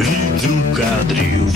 Відділ кадрів.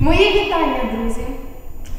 Мої вітання, друзі,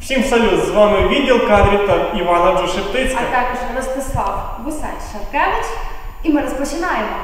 Всім салют! З вами відділ кадрів та Івана Джошептицька. а також Ростислав Гусач Шаркевич. І ми розпочинаємо.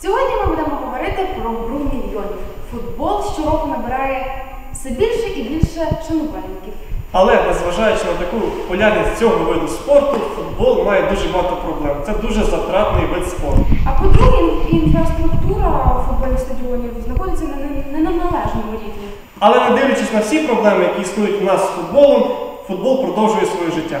Сьогодні ми будемо говорити про гру мільйонів. Футбол щороку набирає все більше і більше шанувальників. Але незважаючи на таку популярність цього виду спорту, футбол має дуже багато проблем. Це дуже затратний вид спорту. А по-друге, інфраструктура футбольних стадіонів знаходиться на не- не належному рівні. Але не дивлячись на всі проблеми, які існують у нас з футболом, футбол продовжує своє життя.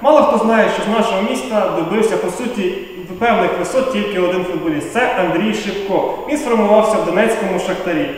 Мало хто знає, що з нашого міста добився по суті певних висот тільки один футболіст. Це Андрій Шипко. Він сформувався в Донецькому шахтарі.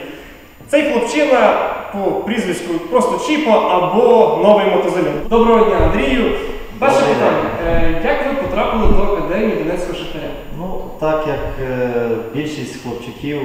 Цей хлопчина по прізвиську просто Чіпо або новий мотозалін. Доброго дня, Андрію. Перше питання. Е, Як ви потрапили до академії Донецького шахтаря? Ну, так як е, більшість хлопчиків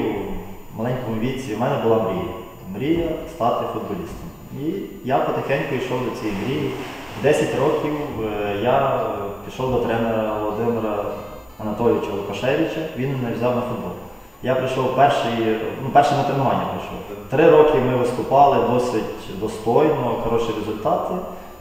в маленькому віці, в мене була мрія. Мрія стати футболістом. І я потихеньку йшов до цієї мрії. В 10 років е, я пішов до тренера Володимира Анатолійовича Лукашевича, він мене взяв на футбол. Я прийшов перший, ну, перше на тренування прийшов. Три роки ми виступали досить достойно, хороші результати.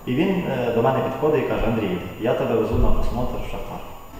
І він е, до мене підходить і каже, Андрій, я тебе везу на просмотр в Шахтар.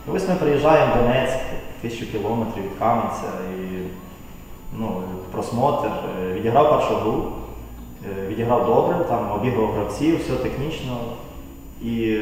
І ось ми приїжджаємо в Донецьк, тисячу кілометрів від Кам'янця, і ну, просмотр. Е, Відіграв першу гру, е, відіграв добре, там обіграв гравців, все технічно. І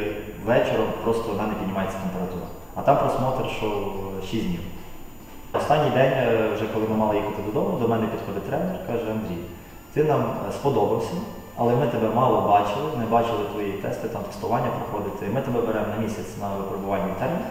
вечором просто в мене піднімається температура. А там просмотр йшов 6 днів. Останній день, е, вже коли ми мали їхати додому, до мене підходить тренер, каже Андрій, ти нам е, сподобався, але ми тебе мало бачили, не бачили твої тести, там тестування проходити. Ми тебе беремо на місяць на випробувальний термін.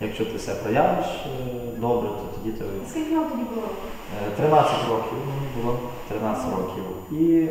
Якщо ти все проявиш е, добре, то тоді тебе Скільки вам тоді було? Е, 13 років мені було 13 років. І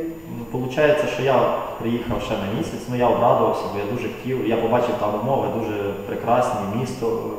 виходить, що я приїхав ще на місяць, ну я обрадувався, бо я дуже хотів. Я побачив там умови, дуже прекрасні, місто,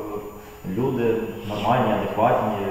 люди нормальні, адекватні.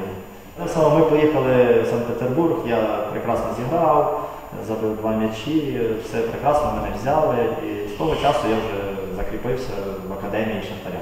Само ми поїхали в Санкт-Петербург, я прекрасно зіграв, забив два м'ячі, все прекрасно мене взяли. І з того часу я вже закріпився в академії Шахтаря.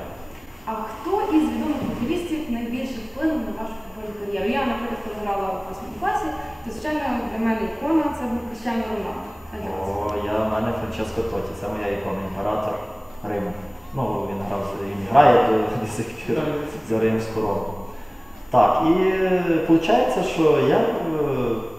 А хто із відомих футболістів найбільше вплинув на вашу футбольну кар'єру? Я, наприклад, коли грала в 8 класі, то звичайно для мене ікона це був Кристиано Роналдо. О, я в мене Франческо Тоті, це моя ікона, імператор Риму. Ну, він грав, він грає до до сих пір за римську року. Так, і виходить, що я е,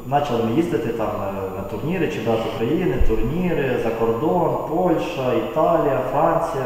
почав їздити там е, на турніри, чемпіонат України, турніри за кордон, Польща, Італія, Франція.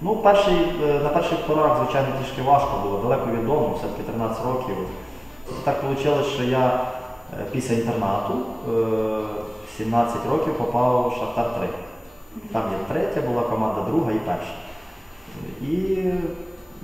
Ну, перший, е, на перших порах, звичайно, трішки важко було, далеко від дому, все-таки 13 років. Так вийшло, що я е, після інтернату е, 17 років попав в Шахтар 3. Там є третя була команда, друга і перша. І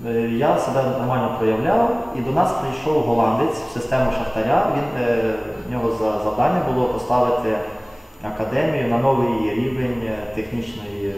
е, я себе нормально проявляв, і до нас прийшов голландець в систему Шахтаря. Він, е, в нього за завдання було поставити академію на новий рівень е, технічної,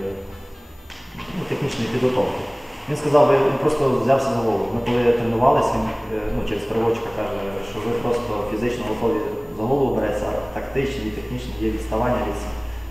ну, технічної підготовки. Він сказав, він просто взявся за голову. Ми коли тренувалися, він ну, через переводчика каже, що ви просто фізично готові за голову береться, а тактично і технічно є відставання від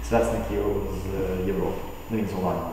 сверстників з Європи. Ну він з Голландії.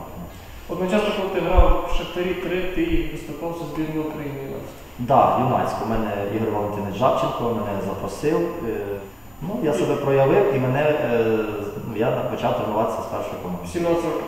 Одночасно, коли ти грав в Шахтарі 3, ти і виступав за збірну України. Так, да, юнацько. У мене Ігор Валентинович Жабченко мене запросив. е, Ну, я себе проявив і мене е, ну, я почав тренуватися з першої команди. 17 років.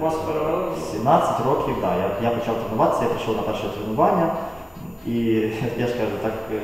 Вас перевели? 17 років, так. Я, я почав тренуватися, я прийшов на перше тренування. І я ж кажу, так е,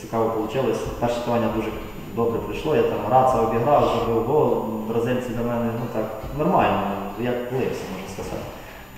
цікаво вийшло. Перше тренування дуже добре прийшло. Я там раца обіграв, забив гол. Бразильці до мене ну так нормально, як влився, можна сказати.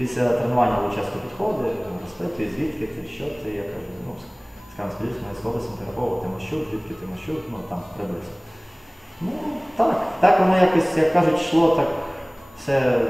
Після тренування Луческо підходить, розпитує, звідки ти, що ти. Я кажу, ну, скажімо, з Колесом Терапова, Тимощук, звідки Тимощук, ну там приблизно. Ну так, так воно якось, як кажуть, йшло, так все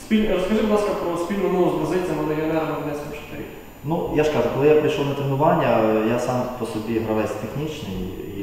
Спіль... Розкажи, будь ласка, про спільну мову з бразильцями легіонерами в Донецькому Шахтарі. Ну, я ж кажу, коли я прийшов на тренування, я сам по собі гравець технічний і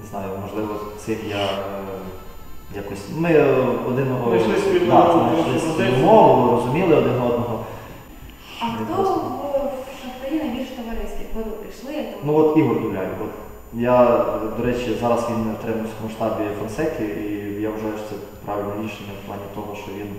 не знаю, можливо, цим я е, якось. Ми один одного Знайшли спільну да, мову, розуміли один одного. А хто в Шахтарі найбільш товариський? Коли ви прийшли, то Ну от Ігор Дуляй. От. Я, до речі, зараз він в тренерському штабі Фонсеки, і я вважаю, що це правильне рішення в плані того, що він,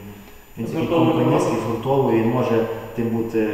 він такий компромісний, команду. він може тим бути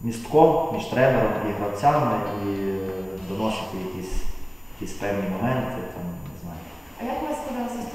містком між тренером і гравцями і е, доносити якісь, якісь певні моменти, там, не знаю. А як у вас складалися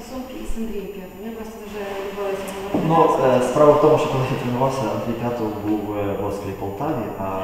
із Андрієм П'ятовим? Я просто дуже любилася. Ну, е, справа в тому, що коли я тренувався, Андрій П'ятов був е, в Ворсклі Полтаві, а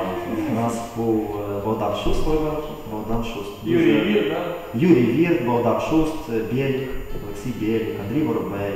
у нас був е, Богдан Шуст, Богдан Шуст. Юрій Дуже- Вірт, так? Юрій Вірт, Богдан Шуст, Бєлік, Олексій Бєлік, Андрій Воробей,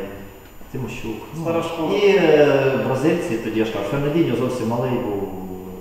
Тимощук. Ну, Стара школа. І е, бразильці, тоді я ж кажу, Фернандіньо зовсім малий був,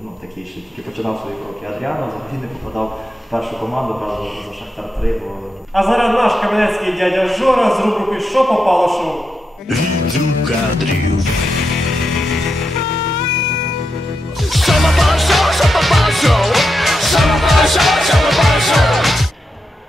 ну такий ще тільки починав свої кроки. Адріано взагалі не попадав в першу команду, правда, за Шахтар 3, бо А зараз наш кам'янецький дядя Жора з рубрики Що попало шоу.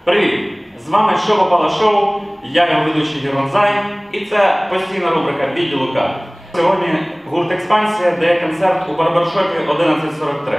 Привіт! З вами Що попало шоу, я його ведучий Герман Зай, і це постійна рубрика відділу К. Сьогодні гурт Експансія дає концерт у барбершопі 1143.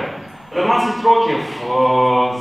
13 років,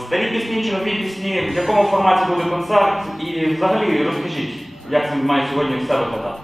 старі пісні чи нові пісні, в якому форматі буде концерт, і взагалі розкажіть, як це має сьогодні все виглядати.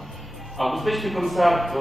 Акустичний концерт е,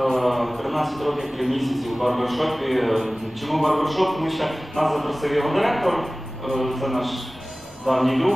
13 років 3 місяці у барбершопі. Е, Чому барбершоп? Тому що нас запросив його директор, е, це наш давній друг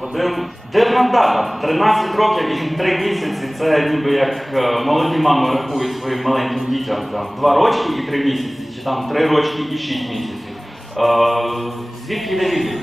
Вадим. Дивна дата. 13 років і 3 місяці. Це ніби як е, молоді мами рахують своїм маленьким дітям там 2 рочки і 3 місяці, чи там 3 рочки і 6 місяців. Е, Звідки йде відлік?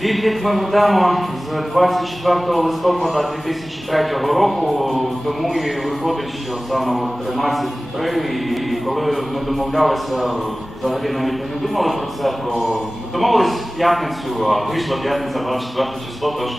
Відлік ми ведемо з 24 листопада 2003 року, тому і виходить, що саме от 13.3, і коли ми домовлялися, взагалі навіть не думали про це, про домовились в п'ятницю, а вийшла п'ятниця 24 число, тож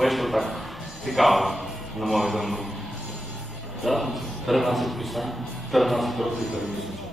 вийшло так цікаво, на мою думку. Так, 13 пісень, 13 років перемісяця.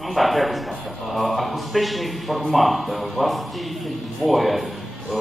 Ну так, якось так. Акустичний формат. Е, Вас тільки двоє. Е,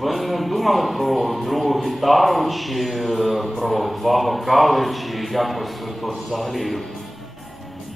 Ви не думали про другу гітару, чи е, про два вокали, чи якось от, взагалі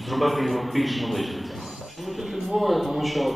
зробити його більш музичним цим? Чому тільки двоє? Тому що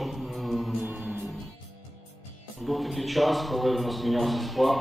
був такий час, коли в нас мінявся склад,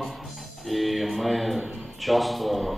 і ми часто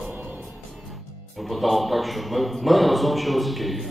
випадало так, що ми, ми разом вчилися в Києві.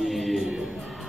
І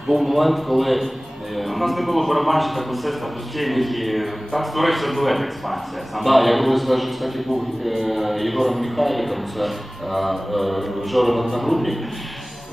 був момент, коли е, У нас не було барабанщика, басиста, і так створився дует експансія. Саме. Да, я колись навіть, кстати, був е, Єгором Михайліком, це е, Жора Нагрудник.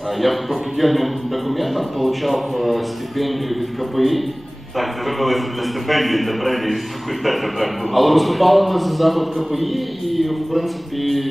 Е, Я по піддільним документам отримав стипендію від КПІ, Так, це робилося для стипендії, для премії з факультету так було. але виступали ми за заклад КПІ і, в принципі,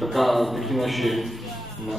така, такі наші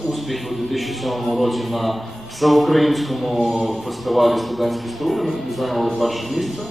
успіхи у 2007 році на всеукраїнському фестивалі студентські струни, ми тоді зайняли перше місце.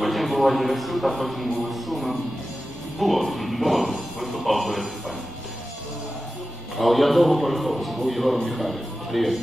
Потім була Єресу, а потім була Сума. Було, було, виступав дует експансія. Але я довго переховувався, був Єгором Михайліком. Привіт.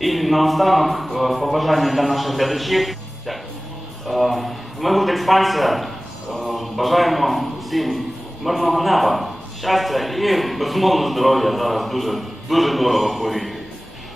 І наостанок е, побажання для наших глядачів. Дякую. Е, Ми гурт експансія. е, Бажаємо всім мирного неба, щастя і безумовно здоров'я. Зараз дуже дуже дорого хворіти.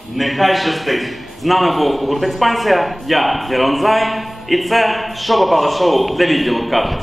Нехай щастить! З нами був гурт експансія, я Герон Зай, і це що попало шоу для відділу кадрів.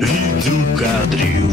Відділ кадрів.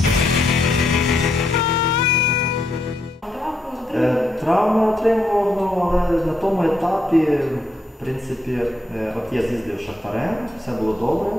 Травми отримував, але на тому етапі, в принципі, е, от я з'їздив Шахтарем, все було добре.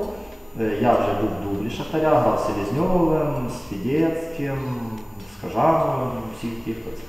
Е, Я вже був в дублі Шахтаря, грав з Селізньовим, з Фідєцьким, з Кажановим, всіх тих. от.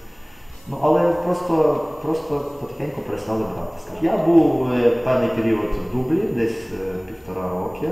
Ну, але просто, просто потихеньку перестали грати. Я був е, певний період в дублі, десь е, півтора роки.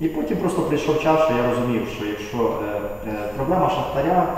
І потім просто прийшов час, що я розумів, що якщо е, е, проблема Шахтаря,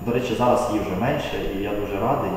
до речі, зараз її вже менше, і я дуже радий.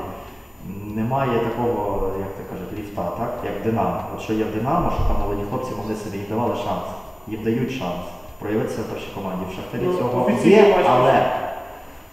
Немає такого, як то кажуть, ліфта, так? як Динамо. От що є в Динамо, що там молоді хлопці могли собі їм давали шанс. Їм дають шанс проявитися в першій команді. В Шахтарі Ну, цього є, але.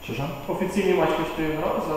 Що ж? Офіційний матч хоч ти грав за.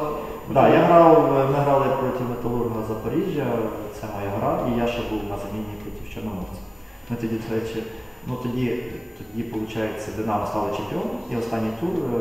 Да, я грав, ми грали проти Металурга Запоріжжя, це моя гра, і я ще був на заміні проти Чорноморця. Ми тоді, до речі, ну тоді, тоді, виходить, Динамо стало чемпіоном, і останній тур е,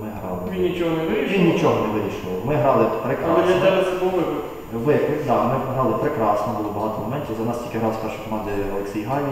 ми грали. Він нічого не вирішив. Він нічого не вирішував. Ми грали Але для тебе це був виклик. Виклик, да, ми грали прекрасно, було багато моментів. За нас тільки грав з першої команди Олексій Гай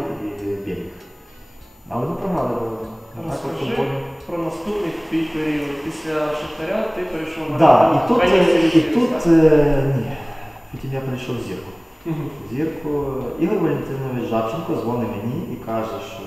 і Бєлік. Але ми програли Розкажи про наступний твій період. Після Шахтаря ти перейшов на Да, і тут, е, і тут е, ні. Потім я прийшов в зірку. Зірку Ігор Валентинович Жабченко дзвонить мені і каже, що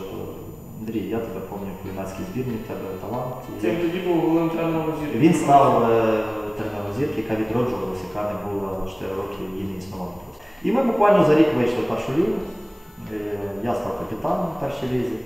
Андрій, я тебе пам'ятаю по юнацькій збірні, в тебе талант. Це тоді був головним тренером зірки. Він став е, тренером зірки, яка не була 4 роки її не існувала просто. І ми буквально за рік вийшли в першу лігу. Я став капітаном в першій лізі.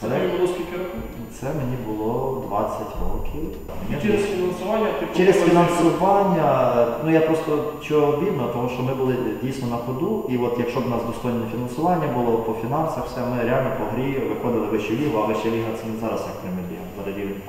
Це тобі було скільки років? Це мені було 20 років. І через фінансування ти Через фінансування, ну я просто чого обідно, тому що ми були дійсно на ходу, і от якщо б у нас достойне фінансування було по фінансах, все, ми реально по грі виходили вищу лігу, а вища ліга це не зараз як прем'єр-ліга, зараз рівень.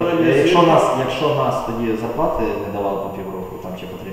Е, Якщо нас, якщо нас тоді зарплати не давали по півроку там, чи по три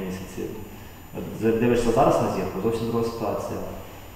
дивишся зараз на зірку, зовсім друга ситуація.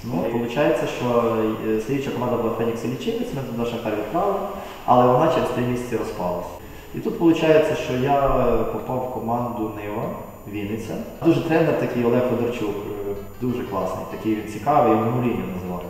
Ну, виходить, що е, слідча команда була Фенікс і Лічівець, ми туди Шахтар відправили, але вона через три місяці розпалася. І тут виходить, що я е, попав в команду Нива, Вінниця. Дуже тренер такий Олег Федорчук, е, дуже класний, такий він цікавий, його Мауріньо називали.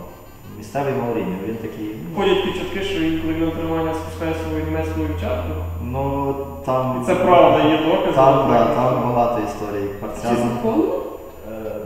Місцевий Мауріньо, він такий. ну, Ходять підчутки, що він, коли він на тренування спускає свою німецьку дівчатку. Ну, там. І це правда, є докази. Там, да, наприклад. там багато історій. Чи законно?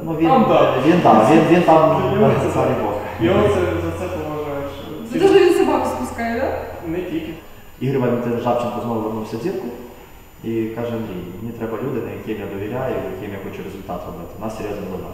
Ну, він, Там, да. він, да, він, він там, царі Бог. Його це, за це поважаєш. Це дуже він собаку спускає, так? Не тільки. Ігор Валентин Жабченко знову вернувся в зірку і каже, Андрій, мені треба люди, на яким я довіряю, яким я хочу результат робити. У нас серйозний додар.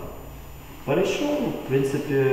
Перейшов, в принципі,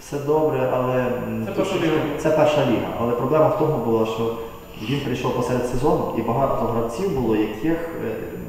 все добре, але м, Це перша ліга. Це перша ліга. Але проблема в тому була, що він прийшов посеред сезону і багато гравців було, яких, е, м,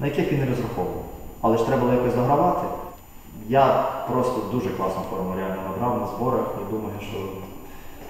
на яких він не розраховував. Але ж треба було якось догравати. Я просто дуже класну форму реально набрав на зборах і думаю, що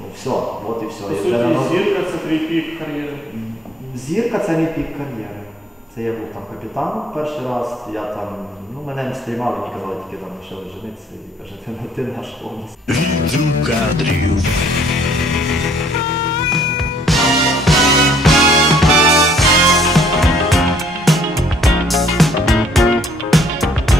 ну все, от і все. По суті, на- зірка це твій пік кар'єри. Зірка це мій пік кар'єри. Це я був там капітаном перший раз, я там, ну мене не стрімали, мені казали тільки там лише жениться і каже, ти, ти наш повністю.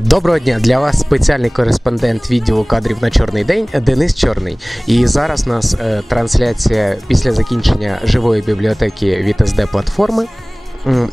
Доброго дня для вас спеціальний кореспондент відділу кадрів на чорний день Денис Чорний. І зараз у нас е, трансляція після закінчення живої бібліотеки від СД платформи.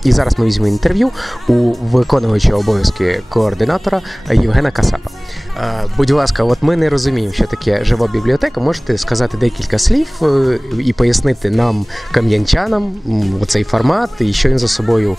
І зараз ми візьмемо інтерв'ю у виконувача обов'язки координатора Євгена Касапа. Е, Будь ласка, от ми не розуміємо, що таке жива бібліотека. Можете сказати декілька слів е, і пояснити нам, кам'янчанам, м, оцей формат і що він за собою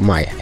має.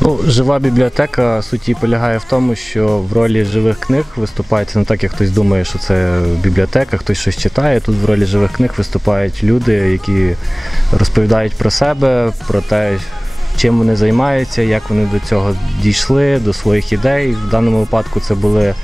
Ну, жива бібліотека суті полягає в тому, що в ролі живих книг виступається не так, як хтось думає, що це бібліотека, хтось щось читає. Тут в ролі живих книг виступають люди, які розповідають про себе, про те, чим вони займаються, як вони до цього дійшли, до своїх ідей. В даному випадку це були,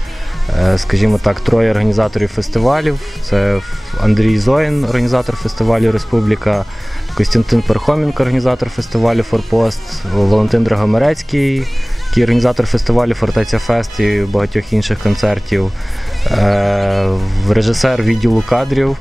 скажімо так, троє організаторів фестивалів. Це Андрій Зоїн, організатор фестивалю Республіка. Костянтин Пархоменко, організатор фестивалю Форпост, Валентин Драгомерецький, який організатор фестивалю Фортеця Фест і багатьох інших концертів, е, режисер відділу кадрів,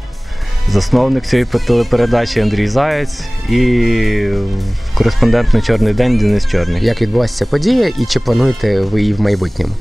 засновник цієї телепередачі Андрій Заєць і кореспондент на Чорний день Денис Чорний. Як відбулася ця подія і чи плануєте ви її в майбутньому?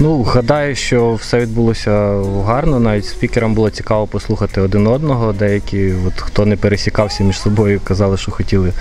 Ну, гадаю, що все відбулося гарно. Навіть спікерам було цікаво послухати один одного. Деякі, от, хто не пересікався між собою, казали, що хотіли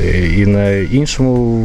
е, і на іншому,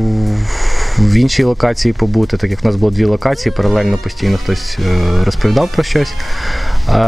в іншій локації побути, так як в нас було дві локації, паралельно постійно хтось е, розповідав про щось.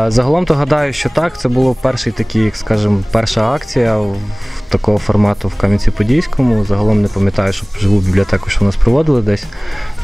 Загалом то гадаю, що так, це було перший такий, як скажімо, перша акція такого формату в Кам'янці-Подільському. Загалом не пам'ятаю, щоб живу бібліотеку, що в нас проводили десь.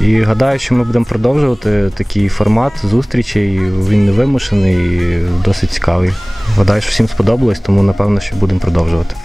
І гадаю, що ми будемо продовжувати такий формат зустрічей. Він не вимушений і досить цікавий. Гадаю, що всім сподобалось, тому напевно, що будемо продовжувати.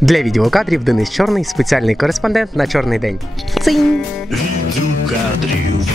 Для відеокадрів Денис Чорний, спеціальний кореспондент на Чорний день. Цинь! Відеокадрів.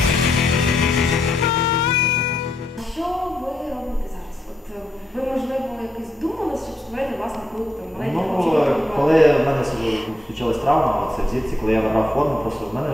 Травма, це в зірці, коли я набрав форму, просто в мене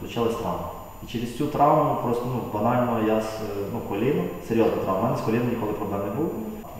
случилась травма. І через цю травму просто ну, банально я з е, ну, коліно, серйозна травма, у мене з коліном ніколи проблем не було.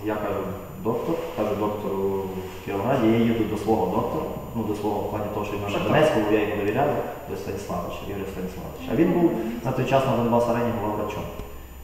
Я кажу, доктор, кажу доктору в Кіровограді, я їду до свого доктора, ну до свого в плані того, що він на Донецькому, я йому довіряю, до Станіславовича, Юрія Станіславовича. А він був на той час на Донбас арені була врачом.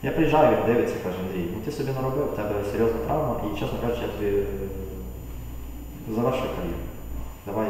Я приїжджаю, він дивиться, каже, Андрій, ну ти собі наробив, в тебе серйозна травма, і чесно кажучи, я тобі е, завершую кар'єру. Давай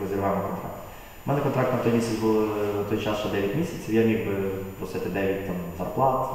розірваємо контракт. У мене контракт на той місяць був на той час ще 9 місяців, я міг би просити 9 там, зарплат,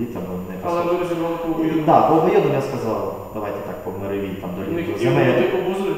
літа, бо не Але ви розірвали по обоюдно. Так, по обоюдному я сказав, давайте так по мировій там до літа. до хотіли зими.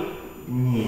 Ні,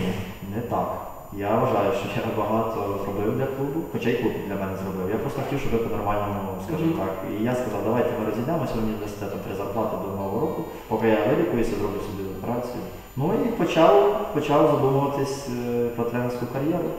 не так. Я вважаю, що я багато зробив для клубу, хоча й клуб для мене зробив. Я просто хотів, щоб ви по-нормальному, скажімо так. І я сказав, давайте ми розійдемося, мені дасте там три зарплати до нового року, поки я вилікуюся, зроблю собі операцію. Ну і почав, почав задумуватись е, про тренерську кар'єру.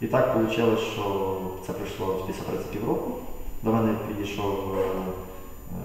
І так вийшло, що це прийшло після 30 року. До мене підійшов е, е,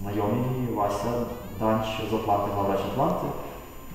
знайомий Вася Данч з Атланти, главач Атланти.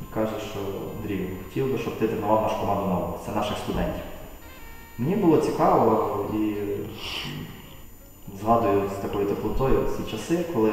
І каже, що Андрій, хотів би, щоб ти тренував нашу команду нову. Це наших студентів. Мені було цікаво і згадую з такою теплотою ці часи, коли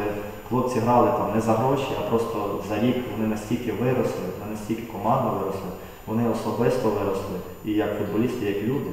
хлопці грали там не за гроші, а просто за рік вони настільки виросли, вони настільки команда виросла, вони особисто виросли, і як футболісти, і як люди.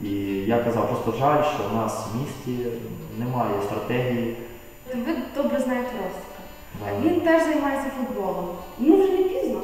І я казав, просто жаль, що в нас в місті немає стратегії. Ви добре знаєте Ростика. Да. Він теж займається футболом. Йому вже не пізно.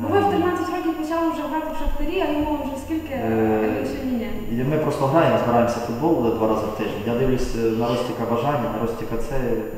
Бо ви в 13 років почали вже грати в шахтарі, а йому вже скільки Е, а він ще ні. І Ми просто граємо, збираємося в футбол два рази в тиждень. Я дивлюсь е, на Ростіка бажання, на Ростіка це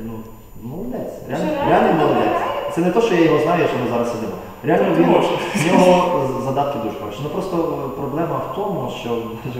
ну, молодець. Реально, реально молодець. Це не те, що я його знаю, що ми зараз сидимо. Реально він, в нього задатки дуже хороші. Ну просто е, проблема в тому, що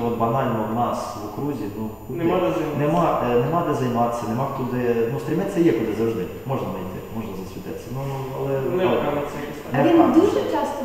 от банально в нас в окрузі, ну? Нема де займатися. Нема, е, нема де займатися, нема куди. Ну, стрімитися є куди завжди. Можна знайти, можна засвітитися. Ну, але, Не але- окремо це якось А так. не він дуже часто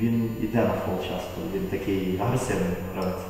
Він іде на фол часто, він такий агресивний гравець.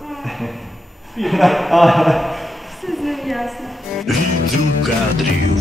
Все з ним ясно. Кадрів.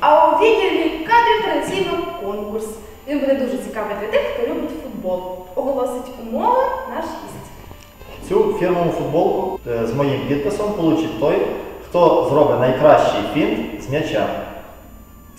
А у відділі кадрів традиційно конкурс. Він буде дуже цікавий для тих, хто любить футбол. Оголосить умови наш гість. Цю фірмову футболку е, з моїм підписом получить той, хто зробить найкращий фінт з м'яча.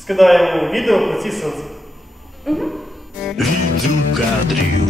Скидаємо відео про ці сенси. Відділ кадрів.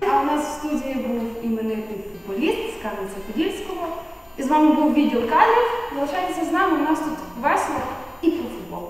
А у нас в студії був іменитий футболіст з Кам'янця-Подільського. І з вами був відділ кадрів. Залишайтеся з нами, у нас тут весело і про футбол.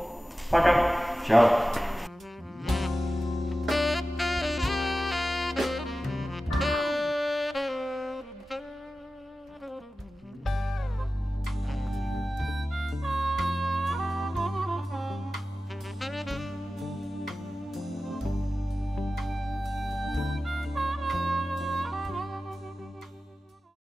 Пока. Чао.